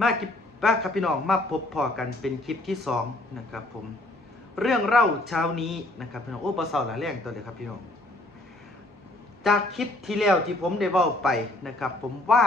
มาคลิปมาครับพี่น้องมาพบพอกันเป็นคลิปที่สองนะครับผมเรื่องเล่าเช้านี้นะครับพี่น้องโอ้ปลาเสาหลายแรงตัวเลยครับพี่น้องจากคลิปที่แล้วที่ผมได้เว้าไปนะครับ ผมว่า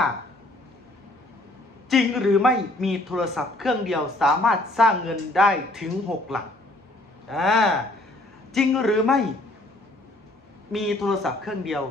จริงหรือไม่มีโทรศัพท์เครื่องเดียวสามารถสร้างเงินได้ถึง 6 หลักอ่าจริงหรือไม่มีโทรศัพท์เครื่องเดียว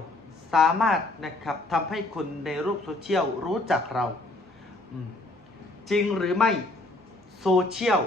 สามารถนะครับทำให้คนในโลกโซเชียลรู้จักเรา จริงหรือไม่โซเชียล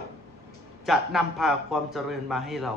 จะนำพาความเจริญมาให้เรา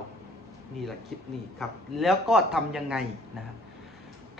นี่แหละคลิปนี้ครับ แล้วก็ทำยังไงนะ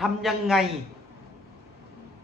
ทำยังไง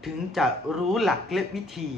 ถึงจะรู้หลักและวิธี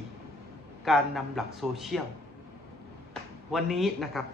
การนำหลักโซเชียลวันนี้นะครับ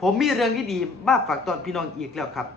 ผมมีเรื่องที่ดีมาฝากตอนพี่น้องอีกแล้วครับ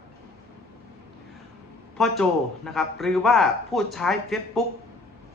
พ่อโจนะครับ หรือว่าผู้ใช้ Facebook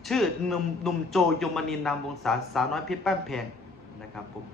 ชื่อหนุ่มหนุ่มโจยมนินนามวงศาสาวน้อยเพชรบ้านแพงนะครับผม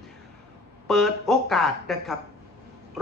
เปิดโอกาสนะครับ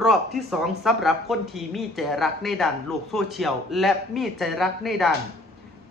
รอบที่สองสำหรับคนที่มีใจรักในด้านโลกโซเชียลและมีใจรักในด้าน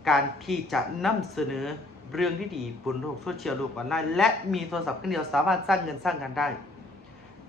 การที่จะนำเสนอเรื่องที่ดีบนโลกโซเชียลโลกออนไลน์และมีโทรศัพท์เครื่องเดียวสามารถสร้างเงินสร้างงานได้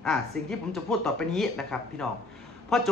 อ่าสิ่งที่ผมจะพูดต่อไปนี้นะครับพี่น้องพ่อโจ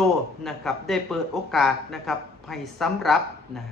นะครับได้เปิดโอกาสนะครับให้สำหรับนะ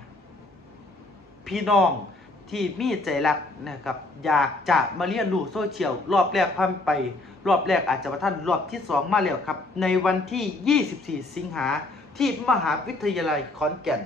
พี่น้อง ที่มีใจรักนะครับอยากจะมาเรียนรู้โซเชียลรอบแรกพันไป รอบแรกอาจจะมาท่านรอบที่สองมาแล้วครับ ในวันที่ 24 สิงหาที่มหาวิทยาลัยขอนแก่น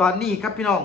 ตอนนี้ครับพี่น้อง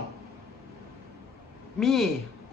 มี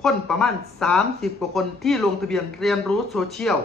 คนประมาณ 30 กว่าคนที่ลงทะเบียนเรียนรู้โซเชียล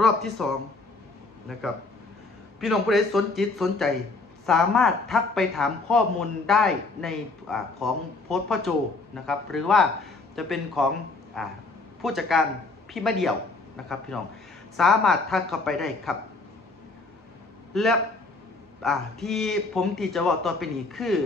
รอบที่ 2 นะครับ พี่น้องผู้ใดสนจิตสนใจ สามารถทักไปถามข้อมูลได้ในอของโพสต์พ่อโจนะครับ หรือว่าจะเป็นของอผู้จัดการพี่มะเดี่ยวนะครับพี่น้องสามารถทักเข้าไปได้ครับ และอ่าที่ผมที่จะบอกต่อไปนี้คือ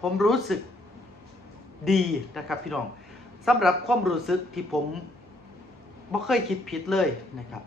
ผมรู้สึกดีนะครับพี่น้องสำหรับความรู้สึกที่ผมไม่เคยคิดผิดเลยนะครับ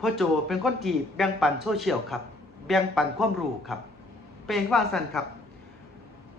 พ่อโจเป็นคนที่แบ่งปันโซเชียลครับ แบ่งปันความรู้ครับ เป็นว่างสันครับ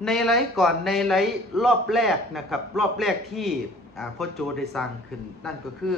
ในไลฟ์ก่อนในไลฟ์รอบแรกนะครับ รอบแรกที่พ่อโจได้สร้างขึ้นนั่นก็คือ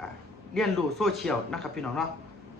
อเรียนรู้โซเชียลนะครับพี่น้องเนาะ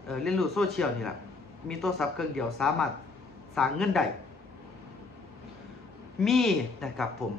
เเรียนรู้โซเชียลนี่แหละมีโทรศัพท์เครื่องเดียวสามารถสร้างเงินได้มีนะครับผม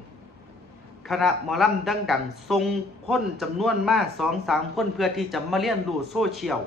คณะหมอลำดังๆทรงคนจำนวนมากสองสามคนเพื่อที่จะมาเรียนรู้โซเชียล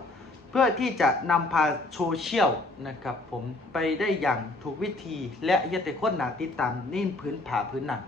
เพื่อที่จะนำพาโซเชียลนะครับผมไปได้อย่างถูกวิธีและยัตคนหนาติดตามนิ่มพื้นผาพื้นหนัก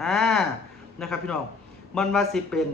อ่านะครับพี่น้องมันว่าสิเป็น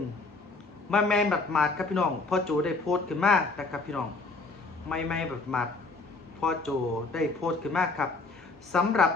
มาแม่บัดมาดครับพี่น้องพ่อโจได้โพสต์ขึ้นมากนะครับพี่น้องไม่ไม่บัดมาดพ่อโจได้โพสต์ขึ้นมากครับสำหรับ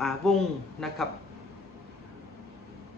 อ่าวงนะครับ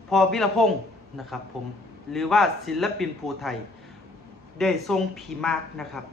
พอวิรพงศ์นะครับผมหรือว่าศิลปินภูไทย ได้ทรงผีมากนะครับ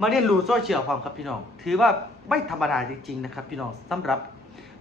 มาเรียนรู้โซเชียลความครับพี่น้อง ถือว่าไม่ธรรมดาจริงๆนะครับ พี่น้องสำหรับ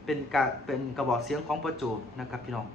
เป็นการเป็นกระบอกเสียงของพ่อโจนะครับพี่น้อง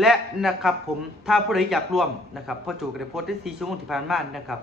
และนะครับผมถ้าผู้ใดอยากร่วมนะครับพ่อโจก็ได้โพสต์ได้สี่ชั่วโมงที่ผ่านมานะครับ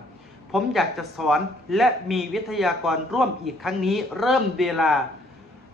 ผมอยากจะสอนและมีวิทยากรร่วมอีกครั้งนี้ เริ่มเวลา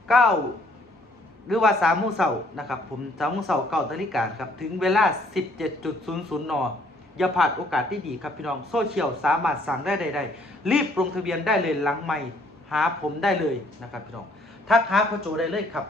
9หรือว่า3ามโมงเสาร์นะครับผมสามโมงเสาร์เก้านาฬิกาครับถึงเวลา 17.00น อย่าพลาดโอกาสที่ดีครับพี่น้องโซเชียลสามารถสั่งได้ใดๆรีบลงทะเบียนได้เลยหลังไม่หาผมได้เลยนะครับพี่น้องทักหาพ่อโจได้เลยครับ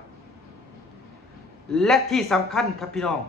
และที่สำคัญครับพี่น้อง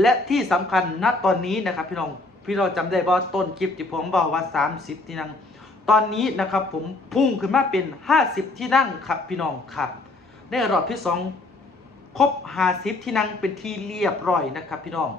และที่สำคัญณตอนนี้นะครับพี่น้องพี่เราจำได้ว่าต้นคลิปที่ผมบอกว่า 30 ที่นั่งตอนนี้นะครับผมพุ่งขึ้นมาเป็น 50 ที่นั่งครับพี่น้องครับในรอบที่สองครบ 50 ที่นั่งเป็นที่เรียบร้อยนะครับพี่น้อง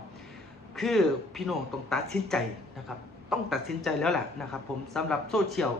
คือพี่น้องต้องตัดสินใจนะครับ ต้องตัดสินใจแล้วแหละนะครับ ผมสำหรับโซเชียล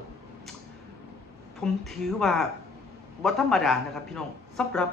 ผมถือว่าว่าธรรมดานะครับ พี่น้องสำหรับ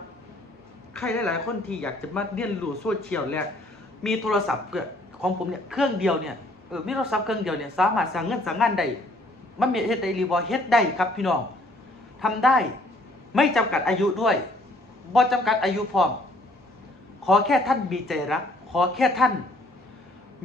ใครหลาย ๆ คนที่อยากจะมาเรียนรู้โซเชียลและมีโทรศัพท์เกิดของผมเนี่ยเครื่องเดียวเนี่ยเออมีโทรศัพท์เครื่องเดียวเนี่ยสามารถสั่งเงินสั่งงานได้มันมีเฮ็ดได้รีวอเฮ็ดได้ครับพี่น้องทำได้ไม่จำกัดอายุด้วยบ่จำกัดอายุพร้อม ขอแค่ท่านมีใจรัก ขอแค่ท่าน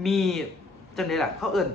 มีจังไดล่ะ เขาเอิ่น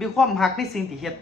มีความหักในสิ่งที่เฮ็ด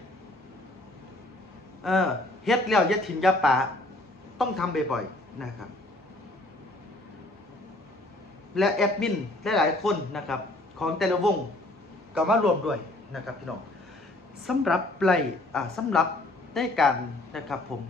เออเฮ็ดแล้วอย่าถิ่มอย่าป่าต้องทำบ่อยๆนะครับ และแอดมินหลายๆคนนะครับ ของแต่ละวงก็มารวมด้วยนะครับพี่น้องสำหรับไลอ่าสำหรับในการนะครับผม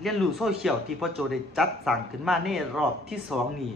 เรียนรู้โซเชียลที่พ่อโจได้จัดสั่งขึ้นมาในรอบที่สองนี้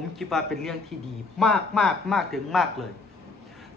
ผมคิดว่าเป็นเรื่องที่ดีมากมากมากถึงมากเลย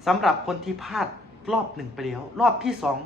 สำหรับคนที่พลาดรอบหนึ่งไปแล้ว รอบที่สอง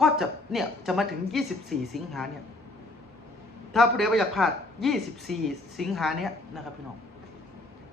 ก็จะเนี่ยจะมาถึง 24 สิงหาเนี่ย ถ้าผู้ใดว่าอยากพลาด 24 สิงหาเนี้ยนะครับพี่น้อง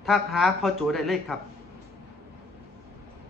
ทักหาพ่อโจได้เลยครับ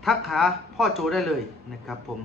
ทักหาพ่อโจได้เลยนะครับผม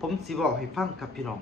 ผมสิบอกให้ฟังครับพี่น้อง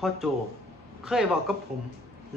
พ่อโจ เคยบอกกับผม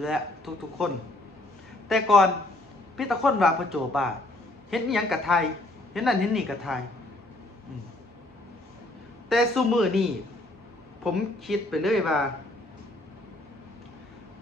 และทุกๆคน แต่ก่อนพี่ตะคนว่าพ่อโจบ้าเห็นอหยังกับไทยเห็นนั่นเห็นนี่กับไทยแต่ซูมือนี่ผมคิดไปเลยว่า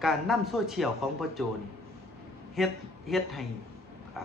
การนำโซเชียลของพ่อโจนี่เฮ็ดเฮ็ดให้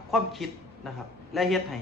ความคิดนะครับ และเฮ็ดให้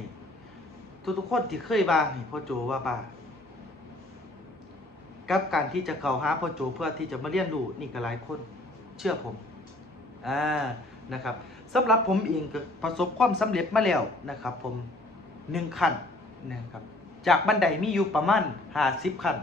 ทุกๆคนที่เคยว่าให้พ่อโจว่าบ้า กับการที่จะเข้าหาพ่อโจเพื่อที่จะมาเรียนรู้นี่ก็หลายคนเชื่อผมอ่านะครับสำหรับผมเองก็ประสบความสำเร็จมาแล้วนะครับ ผมหนึ่งขั้นนะครับจากบันไดมีอยู่ประมาณห้าสิบขั้น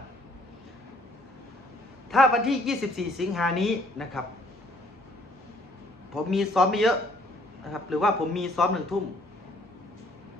ถ้าวันที่ 24 สิงหานี้นะครับ ผมมีซ้อมไม่เยอะนะครับ หรือว่าผมมีซ้อมหนึ่งทุ่ม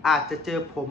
อาจจะเจอผม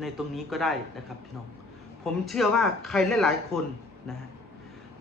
ในตรงนี้ก็ได้นะครับพี่น้อง ผมเชื่อว่าใครหลายๆคนนะฮะ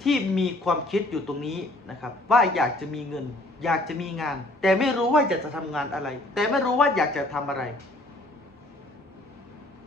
ที่มีความคิดอยู่ตรงนี้นะครับ ว่าอยากจะมีเงิน อยากจะมีงาน แต่ไม่รู้ว่าอยากจะทำงานอะไร แต่ไม่รู้ว่าอยากจะทำอะไร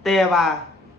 แต่ว่า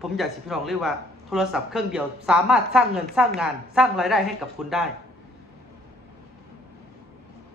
ผมอยากสิพี่น้องเรียกว่าโทรศัพท์เครื่องเดียว สามารถสร้างเงินสร้างงานสร้างรายได้ให้กับคุณได้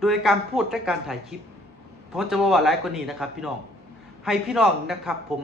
โดยการพูดและการถ่ายคลิปผมจะบอกว่าหลายกว่านี้นะครับ พี่น้องให้พี่น้องนะครับ ผม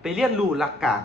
ไปเรียนรู้หลักการ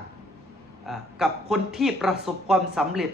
กับคนที่ประสบความสำเร็จ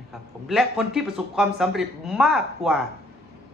นะครับผมและคนที่ประสบความสำเร็จมากกว่า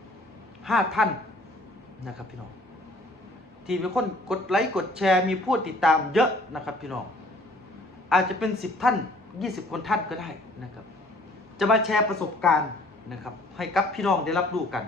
5 ท่านนะครับพี่น้องที่เป็นคนกดไลค์กดแชร์มีผู้ติดตามเยอะนะครับพี่น้องอาจจะเป็น 10 ท่าน 20 คนท่านก็ได้นะครับ จะมาแชร์ประสบการณ์นะครับ ให้กับพี่น้องได้รับรู้กัน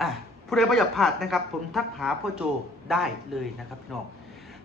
อะผู้ใดไม่อยากพลาดนะครับ ผมทักหาพ่อโจได้เลยนะครับพี่น้อง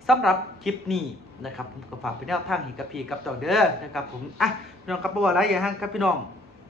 สำหรับคลิปนี้ นะครับผมก็ฝากเป็นแนวทางห้กับพีกับจอเด้อนะครับผมอะพี่น้องครับบ่ว่าหลายอย่างครับพี่น้อง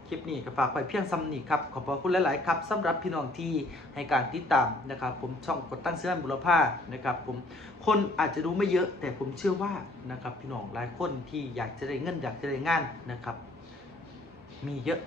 คลิปนี้ก็ฝากไปเพียงซ้ำนี้ครับขอบพระคุณหลาย ๆ ครับสำหรับพี่น้องที่ให้การติดตามนะครับ ผมช่องกดตั้งเสื้อบุรพานะครับ ผมคนอาจจะรู้ไม่เยอะ แต่ผมเชื่อว่านะครับพี่น้องหลายคนที่อยากจะได้เงินอยากจะได้งานนะครับ มีเยอะ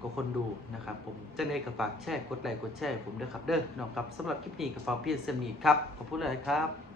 กว่าคนดูนะครับ ผมจะในก็ฝากแชร์กดไลค์กดแชร์ผมด้วยครับเด้อพี่น้องครับสำหรับคลิปนี้ก็ฝากเพียงเท่านี้ครับขอบคุณหลายครับ